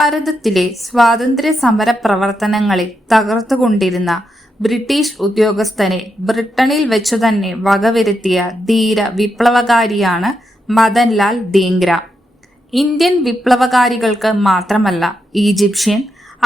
ഭാരതത്തിലെ സ്വാതന്ത്ര്യ സമര പ്രവർത്തനങ്ങളെ തകർത്തുകൊണ്ടിരുന്ന ബ്രിട്ടീഷ് ഉദ്യോഗസ്ഥനെ ബ്രിട്ടനിൽ വെച്ചു തന്നെ വകവരുത്തിയ ധീര വിപ്ലവകാരിയാണ് മദൻലാൽ ദീങ്ര ഇന്ത്യൻ വിപ്ലവകാരികൾക്ക് മാത്രമല്ല ഈജിപ്ഷ്യൻ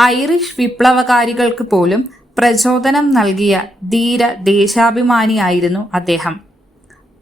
ഐറിഷ് വിപ്ലവകാരികൾക്ക് പോലും പ്രചോദനം നൽകിയ ധീര ദേശാഭിമാനിയായിരുന്നു അദ്ദേഹം.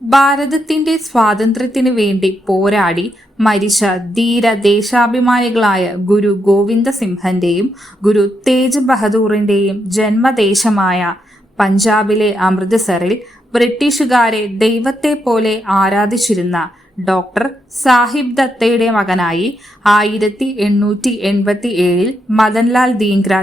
ഭാരതത്തിന്റെ സ്വാതന്ത്ര്യത്തിനു വേണ്ടി പോരാടി മരിച്ച ധീര ദേശാഭിമാനികളായ ഗുരു ഗോവിന്ദ സിംഹന്റെയും ഗുരു തേജ് ബഹദൂറിന്റെയും ജന്മദേശമായ പഞ്ചാബിലെ അമൃത്സറിൽ ബ്രിട്ടീഷുകാരെ ദൈവത്തെ പോലെ ആരാധിച്ചിരുന്ന ഡോക്ടർ സാഹിബ് ദത്തയുടെ മകനായി ആയിരത്തി എണ്ണൂറ്റി എൺപത്തി ഏഴിൽ മദൻലാൽ ദീൻഗ്ര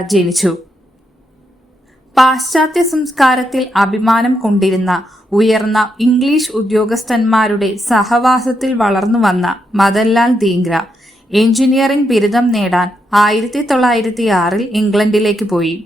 ജനിച്ചു. പാശ്ചാത്യ സംസ്കാരത്തിൽ അഭിമാനം കൊണ്ടിരുന്ന ഉയർന്ന ഇംഗ്ലീഷ് ഉദ്യോഗസ്ഥന്മാരുടെ സഹവാസത്തിൽ വളർന്നു വന്ന മദൻലാൽ ദീങ്ര എഞ്ചിനീയറിംഗ് ബിരുദം നേടാൻ ആയിരത്തി തൊള്ളായിരത്തി ആറിൽ ഇംഗ്ലണ്ടിലേക്ക് പോയി.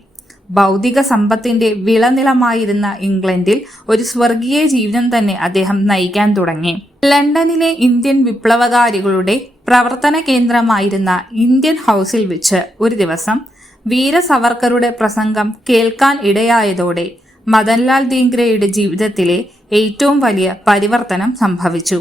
ഭൗതിക സമ്പത്തിന്റെ വിളനിലമായിരുന്ന ഇംഗ്ലണ്ടിൽ ഒരു സ്വർഗീയ ജീവിതം തന്നെ അദ്ദേഹം നയിക്കാൻ തുടങ്ങി. ലണ്ടനിലെ ഇന്ത്യൻ വിപ്ലവകാരികളുടെ പ്രവർത്തന കേന്ദ്രമായിരുന്ന ഇന്ത്യൻ ഹൗസിൽ വെച്ച് ഒരു ദിവസം വീര സവർക്കറുടെ പ്രസംഗം കേൾക്കാൻ ഇടയായതോടെ മദൻലാൽ ദീങ്ഗ്രയുടെ ജീവിതത്തിലെ ഏറ്റവും വലിയ പരിവർത്തനം സംഭവിച്ചു.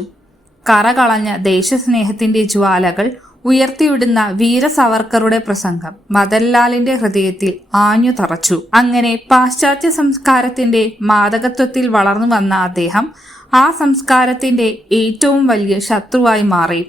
കറകളഞ്ഞ ദേശസ്നേഹത്തിന്റെ ജ്വാലകൾ ഉയർത്തിവിടുന്ന വീര സവർക്കറുടെ പ്രസംഗം മദൻലാലിന്റെ ഹൃദയത്തിൽ ആഞ്ഞു തറച്ചു. അങ്ങനെ പാശ്ചാത്യ സംസ്കാരത്തിന്റെ മാതകത്വത്തിൽ വളർന്നു വന്ന അദ്ദേഹം ആ സംസ്കാരത്തിന്റെ ഏറ്റവും വലിയ ശത്രുവായി മാറി.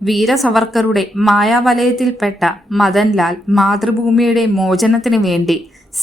വീര സവർക്കറുടെ മായാവലയത്തിൽപ്പെട്ട മദൻലാൽ മാതൃഭൂമിയുടെ മോചനത്തിനു വേണ്ടി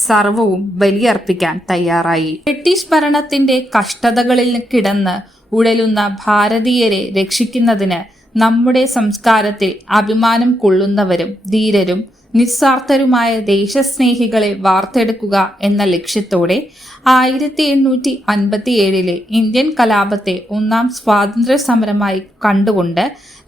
സർവവും ബലിയർപ്പിക്കാൻ തയ്യാറായി. ബ്രിട്ടീഷ് ഭരണത്തിന്റെ കഷ്ടതകളിൽ കിടന്ന് ഉഴലുന്ന ഭാരതീയരെ രക്ഷിക്കുന്നതിന് നമ്മുടെ സംസ്കാരത്തിൽ അഭിമാനം കൊള്ളുന്നവരും ധീരരും നിസ്വാർത്ഥരുമായ ദേശസ്നേഹികളെ വാർത്തെടുക്കുക എന്ന ലക്ഷ്യത്തോടെ ആയിരത്തി എണ്ണൂറ്റി അൻപത്തി ഏഴിലെ ഇന്ത്യൻ കലാപത്തെ ഒന്നാം സ്വാതന്ത്ര്യ സമരമായി കണ്ടുകൊണ്ട്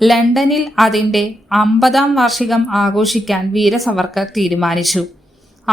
ലണ്ടനിൽ അതിന്റെ അമ്പതാം വാർഷികം ആഘോഷിക്കാൻ വീരസവർക്കർ തീരുമാനിച്ചു.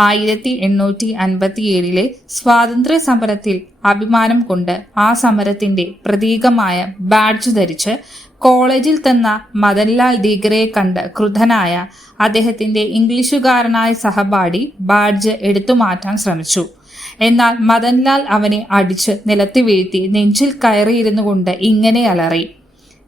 ആയിരത്തി എണ്ണൂറ്റി അൻപത്തി ഏഴിലെ സ്വാതന്ത്ര്യ സമരത്തിൽ അഭിമാനം കൊണ്ട് ആ സമരത്തിന്റെ പ്രതീകമായ ബാഡ്ജ് ധരിച്ച് കോളേജിൽ തന്ന മദൻലാൽ ദീഗ്രയെ കണ്ട് ക്രുധനായ അദ്ദേഹത്തിന്റെ ഇംഗ്ലീഷുകാരനായ സഹപാഠി ബാഡ്ജ് എടുത്തു മാറ്റാൻ ശ്രമിച്ചു. എന്നാൽ മദൻലാൽ അവനെ അടിച്ച് നിലത്തി വീഴ്ത്തി നെഞ്ചിൽ കയറിയിരുന്നു കൊണ്ട് ഇങ്ങനെ അലറി.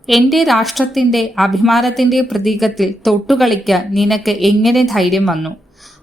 എന്റെ രാഷ്ട്രത്തിന്റെ അഭിമാനത്തിന്റെ പ്രതീകത്തിൽ തൊട്ടുകളിക്കാൻ നിനക്ക് എങ്ങനെ ധൈര്യം വന്നു?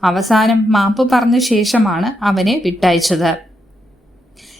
അവസാനം മാപ്പ് പറഞ്ഞ ശേഷമാണ് അവനെ വിട്ടയച്ചത്.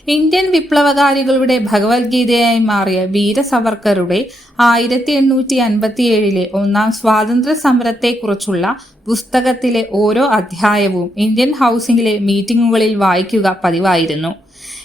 ഇന്ത്യൻ വിപ്ലവകാരികളുടെ ഭഗവത്ഗീതയായി മാറിയ വീര സവർക്കറുടെ ആയിരത്തി എണ്ണൂറ്റി അൻപത്തി ഏഴിലെ ഒന്നാം സ്വാതന്ത്ര്യ സമരത്തെക്കുറിച്ചുള്ള പുസ്തകത്തിലെ ഓരോ അധ്യായവും ഇന്ത്യൻ ഹൗസിംഗിലെ മീറ്റിംഗുകളിൽ വായിക്കുക പതിവായിരുന്നു.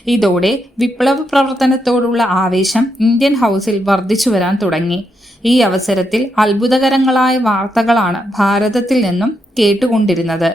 ഇതോടെ വിപ്ലവ പ്രവർത്തനത്തോടുള്ള ആവേശം ഇന്ത്യൻ ഹൗസിൽ വർദ്ധിച്ചു വരാൻ തുടങ്ങി. ഈ അവസരത്തിൽ അത്ഭുതകരങ്ങളായ വാർത്തകളാണ് ഭാരതത്തിൽ നിന്നും കേട്ടുകൊണ്ടിരുന്നത്.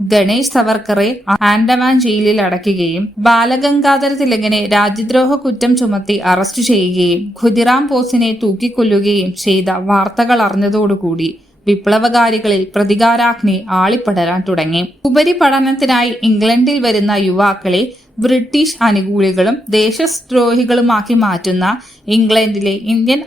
ഗണേഷ് സവർക്കറെ ആൻഡമാൻ ജയിലിൽ അടയ്ക്കുകയും ബാലഗംഗാധര തിലകനെ രാജ്യദ്രോഹ കുറ്റം ചുമത്തി അറസ്റ്റ് ചെയ്യുകയും ഖുദിറാം ബോസിനെ തൂക്കിക്കൊല്ലുകയും ചെയ്ത വാർത്തകൾ അറിഞ്ഞതോടുകൂടി വിപ്ലവകാരികളിൽ പ്രതികാരാഗ്നി ആളിപ്പടരാൻ തുടങ്ങി. ഉപരിപഠനത്തിനായി ഇംഗ്ലണ്ടിൽ വരുന്ന യുവാക്കളെ ബ്രിട്ടീഷ് അനുകൂലികളും ദേശദ്രോഹികളുമാക്കി മാറ്റുന്ന ഇംഗ്ലണ്ടിലെ ഇന്ത്യൻ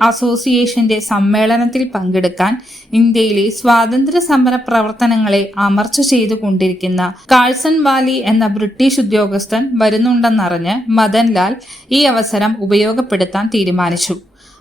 അസോസിയേഷന്റെ സമ്മേളനത്തിൽ പങ്കെടുക്കാൻ ഇന്ത്യയിലെ സ്വാതന്ത്ര്യ സമര പ്രവർത്തനങ്ങളെ അമർച്ച ചെയ്തുകൊണ്ടിരിക്കുന്ന കാഴ്സൺ വാലി എന്ന ബ്രിട്ടീഷ് ഉദ്യോഗസ്ഥൻ വരുന്നുണ്ടെന്നറിഞ്ഞ് മദൻലാൽ ഈ അവസരം ഉപയോഗപ്പെടുത്താൻ തീരുമാനിച്ചു.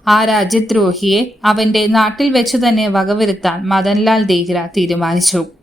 ആ രാജ്യദ്രോഹിയെ അവന്റെ നാട്ടിൽ വെച്ചു തന്നെ വകവരുത്താൻ മദൻലാൽ ദേഹ്ര തീരുമാനിച്ചു.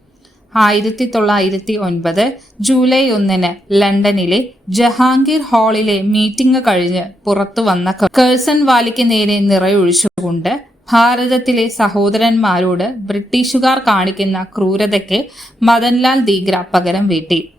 ആയിരത്തി തൊള്ളായിരത്തി ഒൻപത് ജൂലൈ ഒന്നിന് ലണ്ടനിലെ ജഹാംഗീർ ഹാളിലെ മീറ്റിംഗ് കഴിഞ്ഞ് പുറത്തു വന്ന കേഴ്സൺ വാലിക്ക് നേരെ നിറയൊഴിച്ചുകൊണ്ട് ഭാരതത്തിലെ സഹോദരന്മാരോട് ബ്രിട്ടീഷുകാർ കാണിക്കുന്ന ക്രൂരതയ്ക്ക് മദൻലാൽ ദീഗ്ര പകരം വീട്ടി.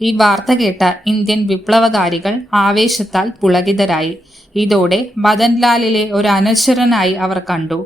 ഈ വാർത്ത കേട്ട ഇന്ത്യൻ വിപ്ലവകാരികൾ ആവേശത്താൽ പുളകിതരായി. ഇതോടെ മദൻലാലിലെ ഒരു അനശ്വരനായി അവർ കണ്ടു.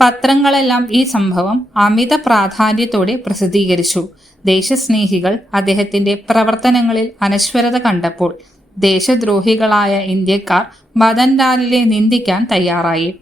പത്രങ്ങളെല്ലാം ഈ സംഭവം അമിത പ്രാധാന്യത്തോടെ പ്രസിദ്ധീകരിച്ചു. ദേശസ്നേഹികൾ അദ്ദേഹത്തിന്റെ പ്രവർത്തനങ്ങളിൽ അനശ്വരത കണ്ടപ്പോൾ ദേശദ്രോഹികളായ ഇന്ത്യക്കാർ മദൻലാലിനെ നിന്ദിക്കാൻ തയ്യാറായി.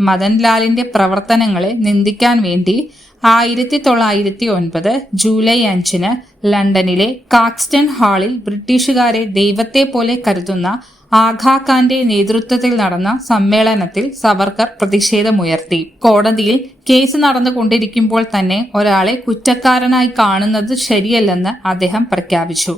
മദൻലാലിന്റെ പ്രവർത്തനങ്ങളെ നിന്ദിക്കാൻ വേണ്ടി ആയിരത്തി തൊള്ളായിരത്തി ഒൻപത് ജൂലൈ അഞ്ചിന് ലണ്ടനിലെ കാക്സ്റ്റൺ ഹാളിൽ ബ്രിട്ടീഷുകാരെ ദൈവത്തെ പോലെ കരുതുന്ന ആഘാ ഖാന്റെ നേതൃത്വത്തിൽ നടന്ന സമ്മേളനത്തിൽ സവർക്കർ പ്രതിഷേധമുയർത്തി. കോടതിയിൽ കേസ് നടന്നുകൊണ്ടിരിക്കുമ്പോൾ തന്നെ ഒരാളെ കുറ്റക്കാരനായി കാണുന്നത് ശരിയല്ലെന്ന് അദ്ദേഹം പ്രഖ്യാപിച്ചു.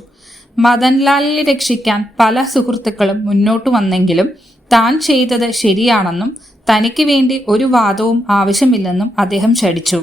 മദൻലാലിനെ രക്ഷിക്കാൻ പല സുഹൃത്തുക്കളും മുന്നോട്ട് വന്നെങ്കിലും താൻ ചെയ്തത് ശരിയാണെന്നും തനിക്ക് വേണ്ടി ഒരു വാദവും ആവശ്യമില്ലെന്നും അദ്ദേഹം ശടിച്ചു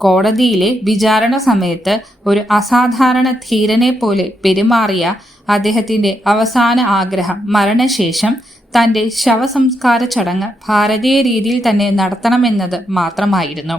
കോടതിയിലെ വിചാരണ സമയത്ത് ഒരു അസാധാരണ ധീരനെ പോലെ പെരുമാറിയ അദ്ദേഹത്തിന്റെ അവസാന ആഗ്രഹം മരണശേഷം തന്റെ ശവസംസ്കാര ചടങ്ങ് ഭാരതീയ രീതിയിൽ തന്നെ നടത്തണമെന്നത് മാത്രമായിരുന്നു.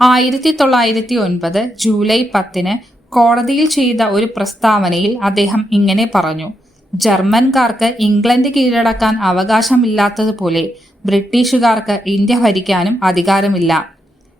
ആയിരത്തി തൊള്ളായിരത്തി ഒൻപത് ജൂലൈ പത്തിന് കോടതിയിൽ ചെയ്ത ഒരു പ്രസ്താവനയിൽ അദ്ദേഹം ഇങ്ങനെ പറഞ്ഞു ജർമ്മൻകാർക്ക് ഇംഗ്ലണ്ട് കീഴടക്കാൻ അവകാശമില്ലാത്തതുപോലെ ബ്രിട്ടീഷുകാർക്ക് ഇന്ത്യ ഭരിക്കാനും അധികാരമില്ല.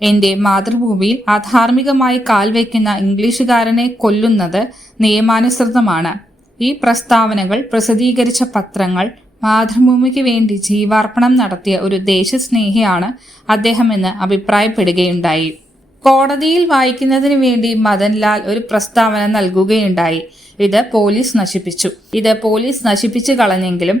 എന്റെ മാതൃഭൂമിയിൽ അധാർമികമായി കാൽവയ്ക്കുന്ന ഇംഗ്ലീഷുകാരനെ കൊല്ലുന്നത് നിയമാനുസൃതമാണ്. ഈ പ്രസ്താവനകൾ പ്രസിദ്ധീകരിച്ച പത്രങ്ങൾ മാതൃഭൂമിക്ക് വേണ്ടി ജീവാർപ്പണം നടത്തിയ ഒരു ദേശസ്നേഹിയാണ് അദ്ദേഹമെന്ന് അഭിപ്രായപ്പെടുകയുണ്ടായി. കോടതിയിൽ വായിക്കുന്നതിന് വേണ്ടി മദൻലാൽ ഒരു പ്രസ്താവന നൽകുകയുണ്ടായി. ഇത് പോലീസ് നശിപ്പിച്ചു. ഇത് പോലീസ് നശിപ്പിച്ചു കളഞ്ഞെങ്കിലും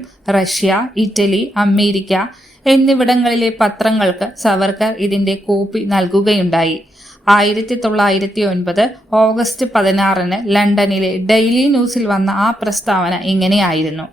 റഷ്യ ഇറ്റലി അമേരിക്ക എന്നിവിടങ്ങളിലെ പത്രങ്ങൾക്ക് സവർക്കർ ഇതിന്റെ കോപ്പി നൽകുകയുണ്ടായി. ആയിരത്തി തൊള്ളായിരത്തി ഒൻപത് ഓഗസ്റ്റ് പതിനാറിന് ലണ്ടനിലെ ഡെയിലി ന്യൂസിൽ വന്ന ആ പ്രസ്താവന ഇങ്ങനെയായിരുന്നു.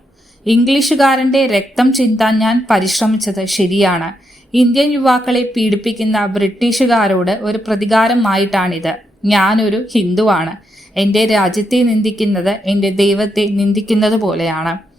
ഇംഗ്ലീഷുകാരന്റെ രക്തം ചിന്താൻ ഞാൻ പരിശ്രമിച്ചത് ശരിയാണ്. ഇന്ത്യൻ യുവാക്കളെ പീഡിപ്പിക്കുന്ന ബ്രിട്ടീഷുകാരോട് ഒരു പ്രതികാരമായിട്ടാണിത്. ഞാനൊരു ഹിന്ദുവാണ്. എന്റെ രാജ്യത്തെ നിന്ദിക്കുന്നത് എന്റെ ദൈവത്തെ നിന്ദിക്കുന്നത് പോലെയാണ്.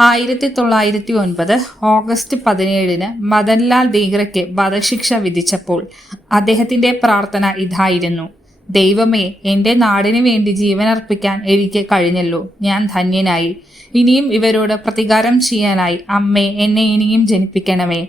ആയിരത്തി തൊള്ളായിരത്തി ഒൻപത് ഓഗസ്റ്റ് പതിനേഴിന് മദൻലാൽ ദീഗ്രയ്ക്ക് വധശിക്ഷ വിധിച്ചപ്പോൾ അദ്ദേഹത്തിന്റെ പ്രാർത്ഥന ഇതായിരുന്നു. ദൈവമേ എന്റെ നാടിനു വേണ്ടി ജീവനർപ്പിക്കാൻ എനിക്ക് കഴിഞ്ഞല്ലോ. ഞാൻ ധന്യനായി. ഇനിയും ഇവരോട് പ്രതികാരം ചെയ്യാനായി അമ്മേ എന്നെ ഇനിയും ജനിപ്പിക്കണമേ.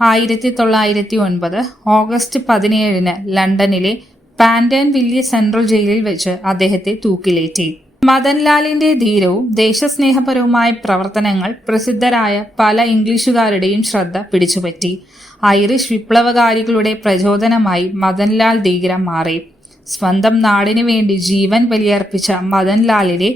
ആയിരത്തി തൊള്ളായിരത്തി ഒൻപത് ഓഗസ്റ്റ് പതിനേഴിന് ലണ്ടനിലെ പാൻഡൻ വില്യ സെൻട്രൽ ജയിലിൽ വെച്ച് അദ്ദേഹത്തെ തൂക്കിലേറ്റി. മദൻലാലിന്റെ ധീരവും ദേശസ്നേഹപരവുമായ പ്രവർത്തനങ്ങൾ പ്രസിദ്ധരായ പല ഇംഗ്ലീഷുകാരുടെയും ശ്രദ്ധ പിടിച്ചുപറ്റി. ഐറിഷ് വിപ്ലവകാരികളുടെ പ്രചോദനമായി മദൻലാൽ ധീര മാറി. സ്വന്തം നാടിനു വേണ്ടി ജീവൻ ബലിയർപ്പിച്ച മദൻലാലിനെ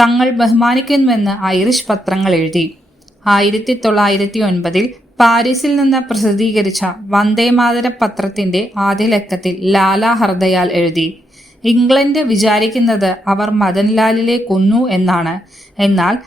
തങ്ങൾ ബഹുമാനിക്കുന്നുവെന്ന് ഐറിഷ് പത്രങ്ങൾ എഴുതി. ആയിരത്തി തൊള്ളായിരത്തി ഒൻപതിൽ പാരീസിൽ നിന്ന് പ്രസിദ്ധീകരിച്ച വന്ദേമാതര പത്രത്തിന്റെ ആദ്യ ലക്കത്തിൽ ലാലാ ഹർദയാൽ എഴുതി. ഇംഗ്ലണ്ട് വിചാരിക്കുന്നത് അവർ മദൻലാലിലെ കൊന്നു എന്നാണ്. എന്നാൽ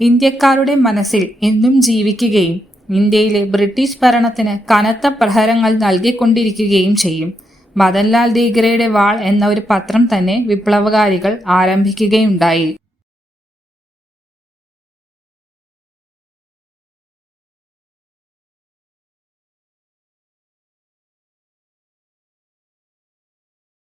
ഇന്ത്യക്കാരുടെ മനസ്സിൽ എന്നും ജീവിക്കുകയും ഇന്ത്യയിലെ ബ്രിട്ടീഷ് ഭരണത്തിന് കനത്ത പ്രഹരങ്ങൾ നൽകിക്കൊണ്ടിരിക്കുകയും ചെയ്യും. മദൻലാൽ ദീഗ്രയുടെ വാൾ എന്ന ഒരു പത്രം തന്നെ വിപ്ലവകാരികൾ ആരംഭിക്കുകയുണ്ടായി.